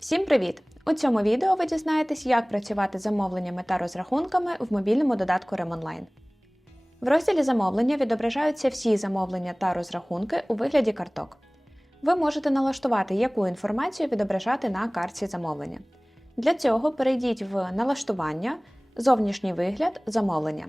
Всім привіт! У цьому відео ви дізнаєтесь, як працювати з замовленнями та розрахунками в мобільному додатку Ремонлайн. В розділі замовлення відображаються всі замовлення та розрахунки у вигляді карток. Ви можете налаштувати, яку інформацію відображати на картці замовлення. Для цього перейдіть в Налаштування, Зовнішній вигляд замовлення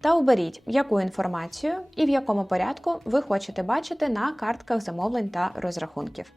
та оберіть, яку інформацію і в якому порядку ви хочете бачити на картках замовлень та розрахунків.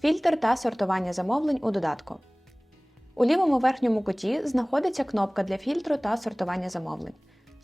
Фільтр та сортування замовлень у додатку. У лівому верхньому куті знаходиться кнопка для фільтру та сортування замовлень.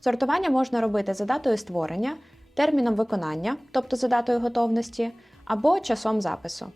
Сортування можна робити за датою створення, терміном виконання, тобто за датою готовності, або часом запису.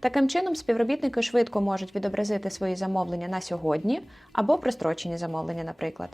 Таким чином, співробітники швидко можуть відобразити свої замовлення на сьогодні або прострочені замовлення, наприклад.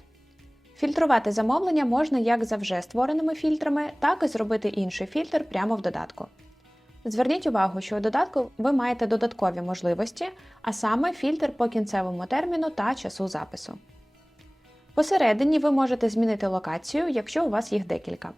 Фільтрувати замовлення можна як за вже створеними фільтрами, так і зробити інший фільтр прямо в додатку. Зверніть увагу, що у додатку ви маєте додаткові можливості, а саме фільтр по кінцевому терміну та часу запису. Посередині ви можете змінити локацію, якщо у вас їх декілька.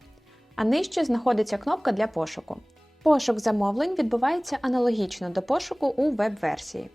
А нижче знаходиться кнопка для пошуку. Пошук замовлень відбувається аналогічно до пошуку у веб-версії.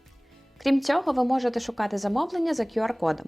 Крім цього, ви можете шукати замовлення за QR-кодом.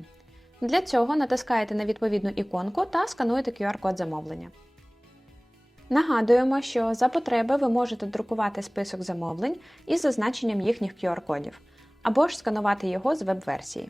Для цього натискаєте на відповідну іконку та скануєте QR-код замовлення. Нагадуємо, що за потреби ви можете друкувати список замовлень із зазначенням їхніх QR-кодів, або ж сканувати його з веб-версії.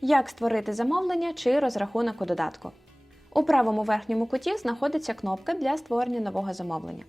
Як створити замовлення чи розрахунок у додатку? У правому верхньому куті знаходиться кнопка для створення нового замовлення.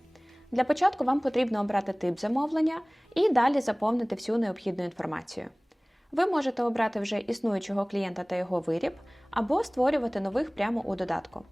Для початку вам потрібно обрати тип замовлення і далі заповнити всю необхідну інформацію. Ви можете обрати вже існуючого клієнта та його виріб, або створювати нових прямо у додатку.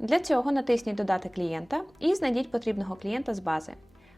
Для цього натисніть Додати клієнта і знайдіть потрібного клієнта з бази.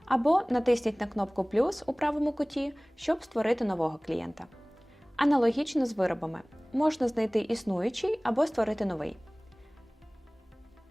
Або натисніть на кнопку плюс у правому куті, щоб створити нового клієнта. Аналогічно з виробами. Можна знайти існуючий або створити новий.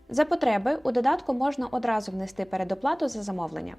За потреби у додатку можна одразу внести передоплату за замовлення.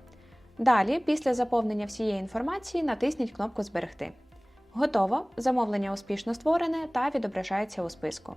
Далі, після заповнення всієї інформації, натисніть кнопку Зберегти. Готово! Замовлення успішно створене та відображається у списку.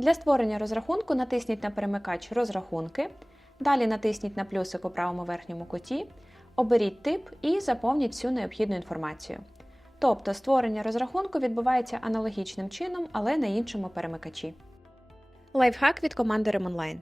Для створення розрахунку натисніть на перемикач Розрахунки. Далі натисніть на плюсик у правому верхньому куті, оберіть тип і заповніть всю необхідну інформацію. Тобто створення розрахунку відбувається аналогічним чином, але на іншому перемикачі. Лайфхак від команди Ремонлайн.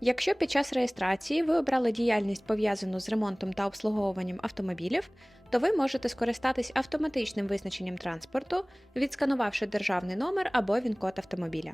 Якщо під час реєстрації ви обрали діяльність пов'язану з ремонтом та обслуговуванням автомобілів, то ви можете скористатись автоматичним визначенням транспорту, відсканувавши державний номер або він-код автомобіля.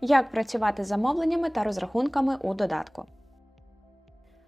Як працювати з замовленнями та розрахунками у додатку.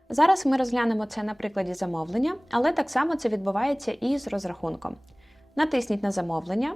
Зараз ми розглянемо це на прикладі замовлення, але так само це відбувається і з розрахунком. Натисніть на замовлення.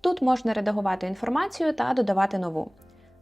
Тут можна редагувати інформацію та додавати нову.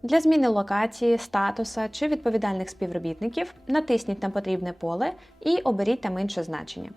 Для зміни локації, статуса чи відповідальних співробітників натисніть на потрібне поле і оберіть там інше значення.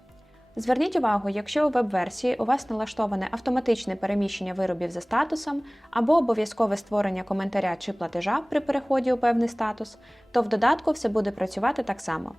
Зверніть увагу, якщо у веб-версії у вас налаштоване автоматичне переміщення виробів за статусом або обов'язкове створення коментаря чи платежа при переході у певний статус, то в додатку все буде працювати так само.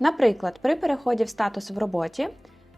Наприклад, при переході в статус в роботі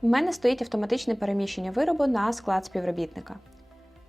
в мене стоїть автоматичне переміщення виробу на склад співробітника.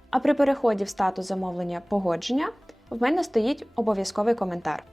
А при переході в статус замовлення погодження в мене стоїть обов'язковий коментар.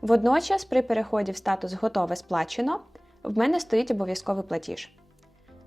Водночас, при переході в статус Готове сплачено в мене стоїть обов'язковий платіж.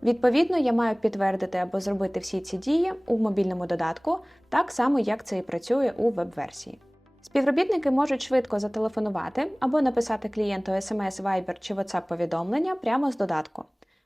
Відповідно, я маю підтвердити або зробити всі ці дії у мобільному додатку, так само, як це і працює у веб-версії. Співробітники можуть швидко зателефонувати або написати клієнту SMS, Viber чи WhatsApp повідомлення прямо з додатку,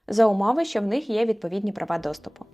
за умови, що в них є відповідні права доступу.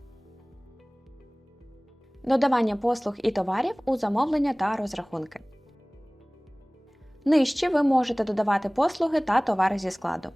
Додавання послуг і товарів у замовлення та розрахунки. Нижче ви можете додавати послуги та товари зі складу.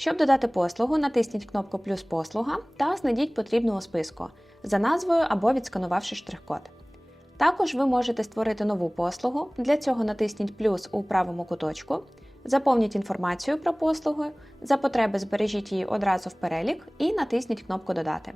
Щоб додати послугу, натисніть кнопку Плюс послуга та знайдіть потрібну у списку за назвою або відсканувавши штрих-код. Також ви можете створити нову послугу. Для цього натисніть плюс у правому куточку, заповніть інформацію про послугу, за потреби збережіть її одразу в перелік і натисніть кнопку Додати.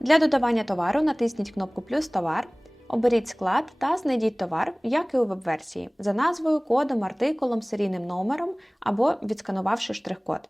Для додавання товару натисніть кнопку Плюс товар, оберіть склад та знайдіть товар, як і у веб-версії, за назвою, кодом, артикулом, серійним номером або відсканувавши штрих-код.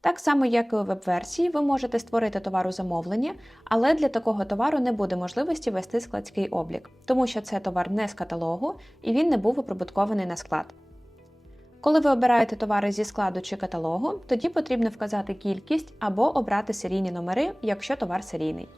Так само, як і у веб-версії, ви можете створити товар у замовленні, але для такого товару не буде можливості вести складський облік, тому що це товар не з каталогу і він не був оприбуткований на склад. Коли ви обираєте товари зі складу чи каталогу, тоді потрібно вказати кількість або обрати серійні номери, якщо товар серійний.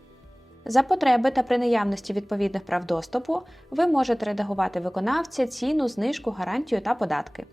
За потреби та при наявності відповідних прав доступу ви можете редагувати виконавця, ціну, знижку, гарантію та податки.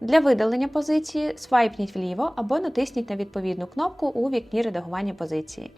Для видалення позиції свайпніть вліво або натисніть на відповідну кнопку у вікні редагування позиції.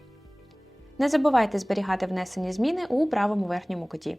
Не забувайте зберігати внесені зміни у правому верхньому куті.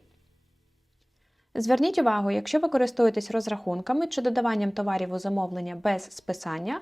Зверніть увагу, якщо ви користуєтесь розрахунками чи додаванням товарів у замовлення без списання,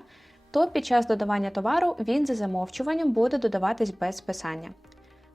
то під час додавання товару він за замовчуванням буде додаватись без списання.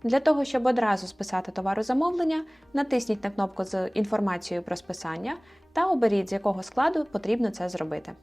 Для того, щоб одразу списати товар у замовлення, натисніть на кнопку з інформацією про списання та оберіть, з якого складу потрібно це зробити.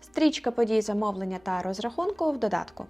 Стрічка подій замовлення та розрахунку в додатку.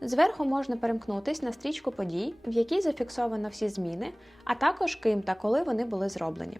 Зверху можна перемкнутись на стрічку подій, в якій зафіксовано всі зміни, а також ким та коли вони були зроблені.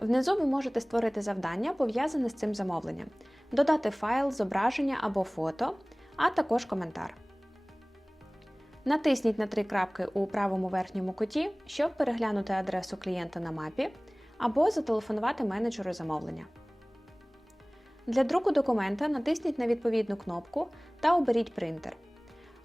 Внизу ви можете створити завдання, пов'язане з цим замовленням, додати файл, зображення або фото, а також коментар. Натисніть на три крапки у правому верхньому куті, щоб переглянути адресу клієнта на мапі, або зателефонувати менеджеру замовлення. Для друку документа натисніть на відповідну кнопку та оберіть принтер.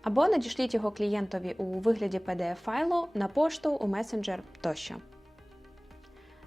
Або надішліть його клієнтові у вигляді PDF-файлу на пошту, у месенджер тощо.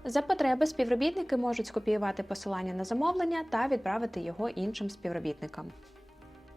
За потреби співробітники можуть скопіювати посилання на замовлення та відправити його іншим співробітникам.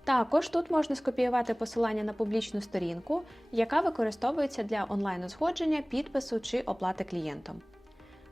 Також тут можна скопіювати посилання на публічну сторінку, яка використовується для онлайн-узгодження, підпису чи оплати клієнтом.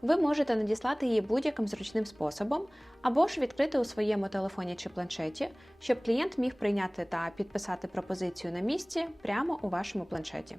Ви можете надіслати її будь-яким зручним способом, або ж відкрити у своєму телефоні чи планшеті, щоб клієнт міг прийняти та підписати пропозицію на місці прямо у вашому планшеті.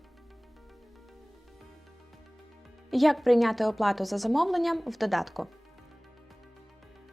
Як прийняти оплату за замовленням в додатку?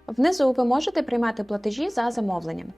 Внизу ви можете приймати платежі за замовленням.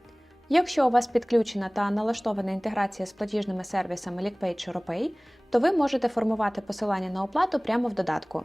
Якщо у вас підключена та налаштована інтеграція з платіжними сервісами LickPay чи RoPay, то ви можете формувати посилання на оплату прямо в додатку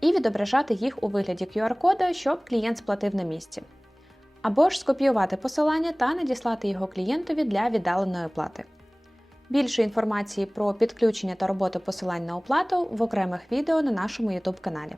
і відображати їх у вигляді QR-кода, щоб клієнт сплатив на місці. Або ж скопіювати посилання та надіслати його клієнтові для віддаленої оплати. Більше інформації про підключення та роботу посилань на оплату в окремих відео на нашому YouTube каналі.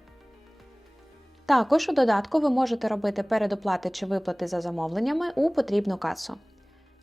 Також у додатку ви можете робити передоплати чи виплати за замовленнями у потрібну касу.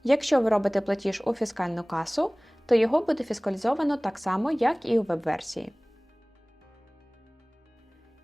Якщо ви робите платіж у фіскальну касу, то його буде фіскалізовано так само, як і у веб-версії.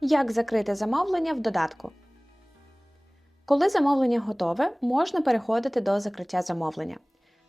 Як закрити замовлення в додатку? Коли замовлення готове, можна переходити до закриття замовлення.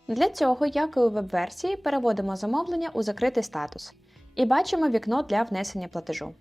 Для цього, як і у веб-версії, переводимо замовлення у закритий статус і бачимо вікно для внесення платежу.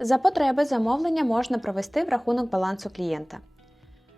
За потреби замовлення можна провести в рахунок балансу клієнта.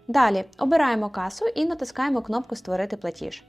Далі обираємо касу і натискаємо кнопку Створити платіж.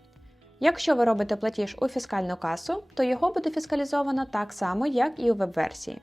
Якщо ви робите платіж у фіскальну касу, то його буде фіскалізовано так само, як і у веб-версії.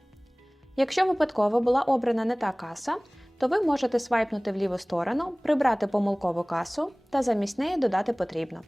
Якщо випадково була обрана не та каса, то ви можете свайпнути в ліву сторону, прибрати помилкову касу та замість неї додати потрібно.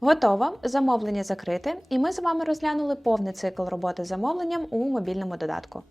Готово! Замовлення закрите, і ми з вами розглянули повний цикл роботи з замовленням у мобільному додатку.